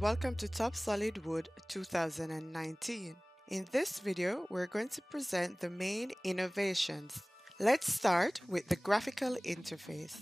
welcome to TopSolid'Wood 2019. In this video, we're going to present the main innovations. Let's start with the graphical interface.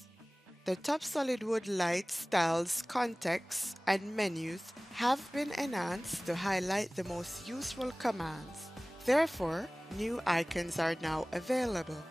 The TopSolid'Wood light styles, contexts, and menus have been enhanced to highlight the most useful commands. Therefore, new icons are now available.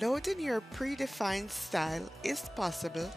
Loading your predefined style is possible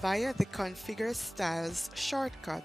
via the Configure Styles shortcut.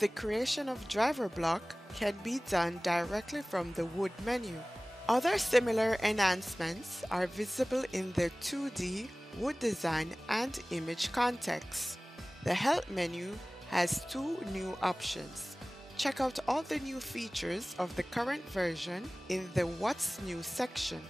The creation of driver block can be done directly from the Wood menu. Other similar enhancements are visible in the 2D, Wood Design and Image context. The Help menu has two new options. Check out all the new features of the current version in the What's New section.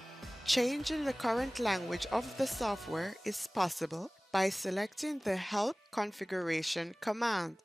Changing the current language of the software is possible by selecting the Help Configuration command.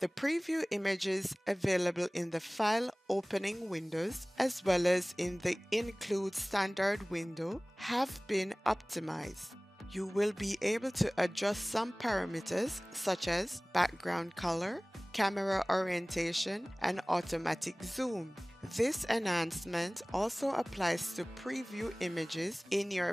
The preview images available in the File Opening windows as well as in the Include Standard window have been optimized. You will be able to adjust some parameters such as background color, camera orientation, and automatic zoom. This enhancement also applies to preview images in your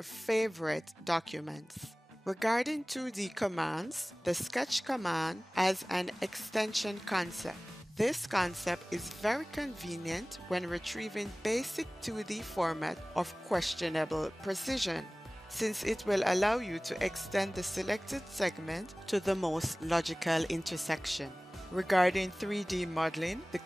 favorite documents. Regarding 2D commands, the Sketch command has an extension concept. This concept is very convenient when retrieving basic 2D format of questionable precision, since it will allow you to extend the selected segment to the most logical intersection. Regarding 3D modeling, the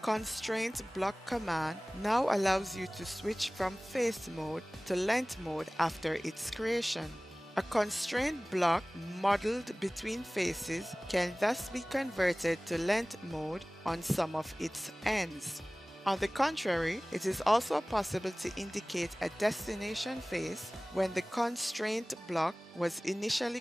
constraint block command now allows you to switch from face mode to length mode after its creation. A constraint block modeled between faces can thus be converted to length mode on some of its ends. On the contrary, it is also possible to indicate a destination face when the constraint block was initially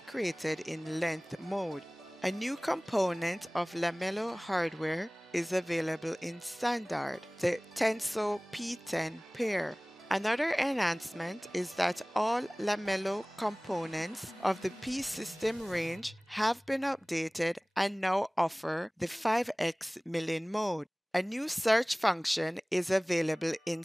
created in length mode. A new component of Lamello hardware is available in standard, the Tenso P10 pair. Another enhancement is that all Lamello components of the P-System range have been updated and now offer the 5x milling mode. A new search function is available in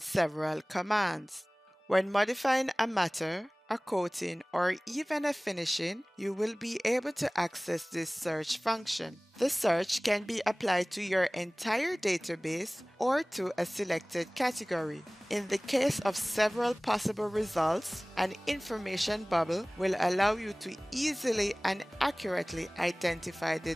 several commands. When modifying a matter, a coating, or even a finishing, you will be able to access this search function. The search can be applied to your entire database or to a selected category. In the case of several possible results, an information bubble will allow you to easily and accurately identify the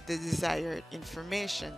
desired information.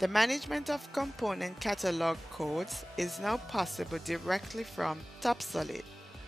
The management of component catalog codes is now possible directly from TopSolid.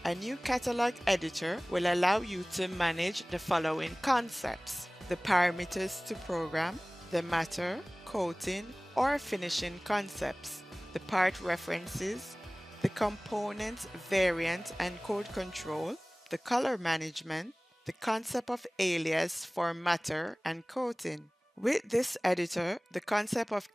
A new catalog editor will allow you to manage the following concepts the parameters to program, the matter, coating, or finishing concepts, the part references, the components, variant and code control, the color management, the concept of alias for matter and coating. With this editor, the concept of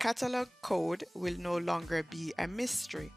catalog code will no longer be a mystery.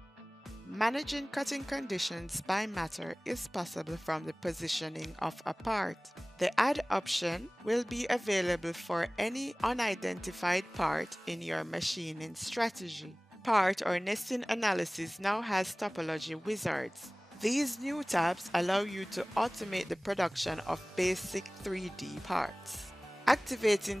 Managing cutting conditions by matter is possible from the positioning of a part. The Add option will be available for any unidentified part in your machining strategy. Part or nesting analysis now has topology wizards. These new tabs allow you to automate the production of basic 3D parts. Activating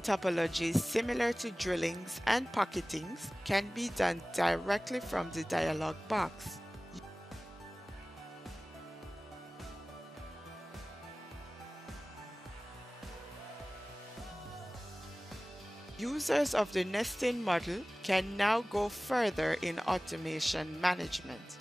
topologies similar to drillings and pocketings can be done directly from the dialog box. Users of the nesting model can now go further in automation management.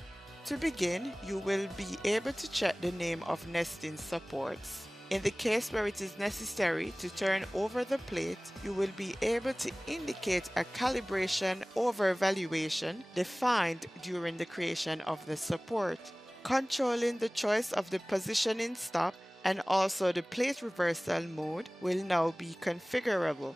To begin, you will be able to check the name of nesting supports. In the case where it is necessary to turn over the plate, you will be able to indicate a calibration overvaluation defined during the creation of the support. Controlling the choice of the positioning stop and also the plate reversal mode will now be configurable.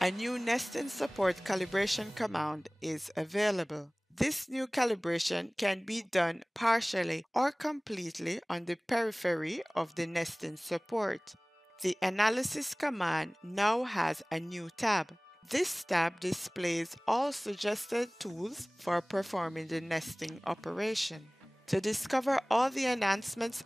A new nesting support calibration command is available. This new calibration can be done partially or completely on the periphery of the nesting support. The analysis command now has a new tab. This tab displays all suggested tools for performing the nesting operation. To discover all the enhancements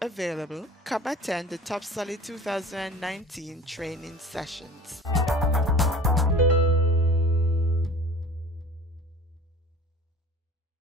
available, come attend the TopSolid 2019 training sessions.